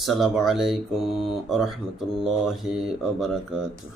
السلام عليكم ورحمة الله وبركاته.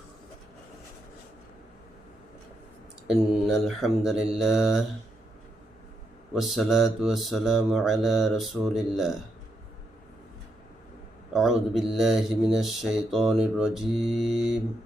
إن الحمد لله والصلاة والسلام على رسول الله. أعوذ بالله من الشيطان الرجيم.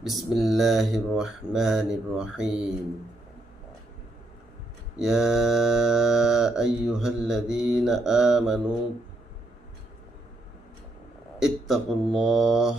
بسم الله الرحمن الرحيم. يا الذين آمنوا اتقوا الله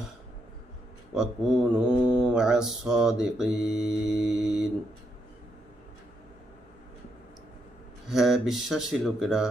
وكونوا مع الصادقين হ্যাঁ বিশ্বাসী লোকেরা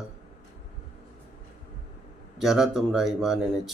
যারা তোমরা ইমান এনেছ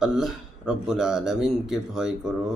আল্লাহ রব্বুল আলমিনকে ভয় করো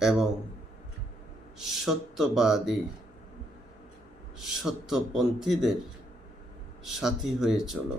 এবং সত্যবাদী সত্যপন্থীদের সাথী হয়ে চলো।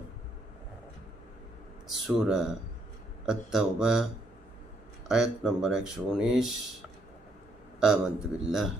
সুরা আত্মাওবা আয়াত নম্বর একশো উনিশ। আমন্তবিল্লাহ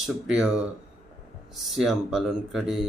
সুপ্রিয় সিয়াম পালনকারী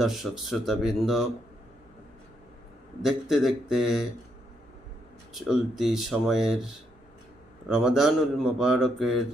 দর্শক শ্রোতাবৃন্দ, দেখতে দেখতে চলতি সময়ের রমাদানুল মোবারকের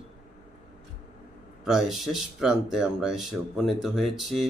প্রায় শেষ প্রান্তে আমরা এসে উপনীত হয়েছি।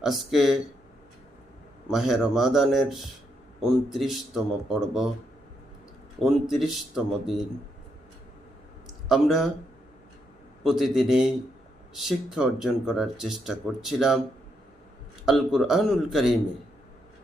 আজকে মাহে রমাদানের উনত্রিশতম পর্ব, উনত্রিশতম দিন। আমরা প্রতিদিনই শিক্ষা অর্জন করার চেষ্টা করছিলাম। আল কুরআনুল করিমে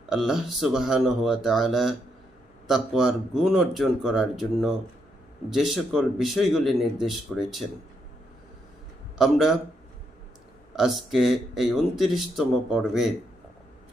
আল্লাহ সুবাহান তালা তাকওয়ার গুণ অর্জন করার জন্য যে সকল বিষয়গুলি নির্দেশ করেছেন। আমরা আজকে এই উনত্রিশতম পর্বে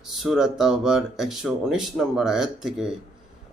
সুরা তাওবার একশো উনিশ নম্বর আয়াত থেকে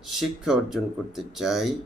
শিক্ষা অর্জন করতে চাই।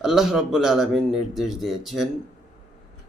আল্লাহ রব্বুল আলমিন নির্দেশ দিয়েছেন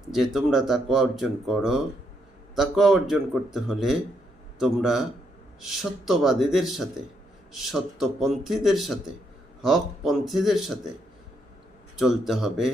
যে তোমরা তাকওয়া অর্জন করো। তাকওয়া অর্জন করতে হলে তোমরা সত্যবাদীদের সাথে, সত্যপন্থীদের সাথে, হকপন্থীদের সাথে চলতে হবে,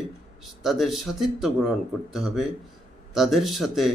তাদের সাথিত্ব গ্রহণ করতে হবে, তাদের সাথে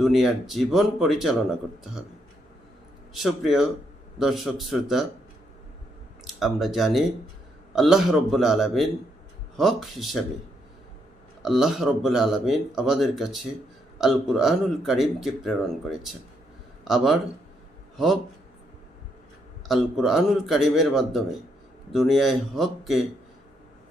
দুনিয়ার জীবন পরিচালনা করতে হবে। সুপ্রিয় দর্শক শ্রোতা, আমরা জানি আল্লাহ রব্বুল আলমিন হক হিসাবে, আল্লাহ রব্বুল আলমিন আমাদের কাছে আল কুরআনুল করিমকে প্রেরণ করেছেন। আবার হক আল কুরআনুল করিমের মাধ্যমে দুনিয়ায় হককে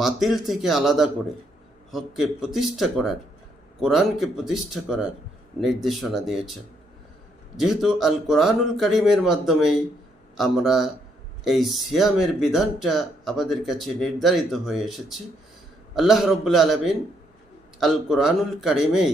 বাতিল থেকে আলাদা করে হককে প্রতিষ্ঠা করার, কোরআনকে প্রতিষ্ঠা করার নির্দেশনা দিয়েছেন। যেহেতু আল কোরআনুল করিমের মাধ্যমেই আমরা এই সিয়ামের বিধানটা আমাদের কাছে নির্ধারিত হয়ে এসেছে, আল্লাহ রব্বুল আলমিন আল কোরআনুল করিমেই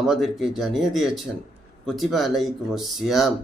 আমাদেরকে জানিয়ে দিয়েছেন, কতিবা আলাইকুম সিয়াম।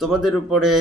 তোমাদের উপরে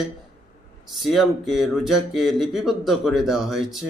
সিয়ামকে, রোজাকে লিপিবদ্ধ করে দেওয়া হয়েছে,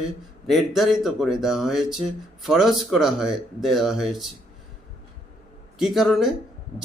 নির্ধারিত করে দেওয়া হয়েছে, ফরজ করা হয়ে, দেওয়া হয়েছে। কি কারণে?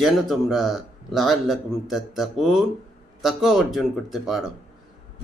যেন তোমরা লাল্লাকুম তাত্তাকুন তাকে অর্জন করতে পারো।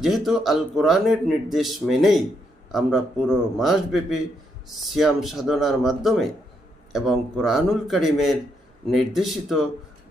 যেহেতু আল কোরআনের নির্দেশ মেনেই আমরা পুরো মাসব্যাপী সিয়াম সাধনার মাধ্যমে এবং কোরআনুল করিমের নির্দেশিত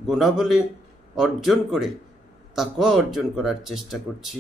গুণাবলী অর্জন করে তাকওয়া অর্জন করার চেষ্টা করছি।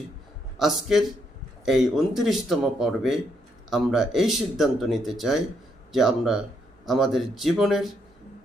আজকের এই উনত্রিশতম পর্বে আমরা এই সিদ্ধান্ত নিতে চাই যে আমরা আমাদের জীবনের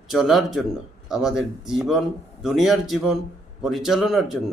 চলার জন্য, আমাদের জীবন, দুনিয়ার জীবন পরিচালনার জন্য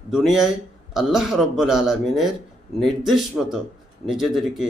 দুনিয়ায় আল্লাহ রব্বুল আলমিনের নির্দেশ মতো নিজেদেরকে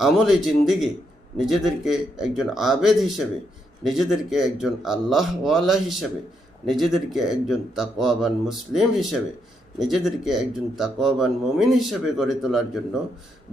আমলে জিন্দিগি, নিজেদেরকে একজন আবেদ হিসেবে, নিজেদেরকে একজন আল্লাহওয়ালা হিসেবে, নিজেদেরকে একজন তাকোয়াবান মুসলিম হিসেবে নিজেদেরকে একজন তাকোয়াবান মমিন হিসেবে গড়ে তোলার জন্য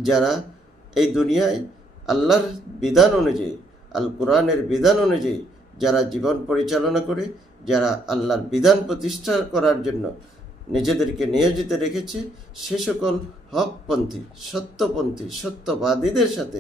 যারা এই দুনিয়ায় আল্লাহর বিধান অনুযায়ী আল কোরআনের বিধান অনুযায়ী যারা জীবন পরিচালনা করে, যারা আল্লাহর বিধান প্রতিষ্ঠা করার জন্য নিজেদেরকে নিয়োজিত রেখেছে, সে সকল হকপন্থী, সত্যপন্থী, সত্যবাদীদের সাথে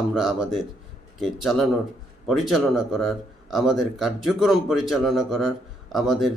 আমরা আমাদেরকে চালানোর পরিচালনা করার, আমাদের কার্যক্রম পরিচালনা করার, আমাদের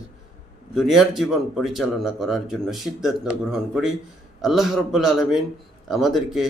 দুনিয়ার জীবন পরিচালনা করার জন্য সিদ্ধান্ত গ্রহণ করি। আল্লাহ রব্বুল আলমিন আমাদেরকে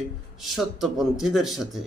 সত্যপন্থীদের সাথে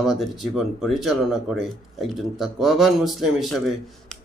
আমাদের জীবন পরিচালনা করে একজন তাকওয়াবান মুসলিম হিসাবে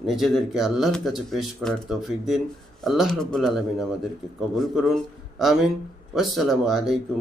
নিজেদেরকে আল্লাহর কাছে পেশ করার তৌফিক দিন। আল্লাহ রব্বুল আলমিন আমাদেরকে কবুল করুন। আমিন। ওয়াসসালামু আলাইকুম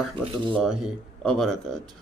রহমতুল্লাহি ওবরাকাতুহ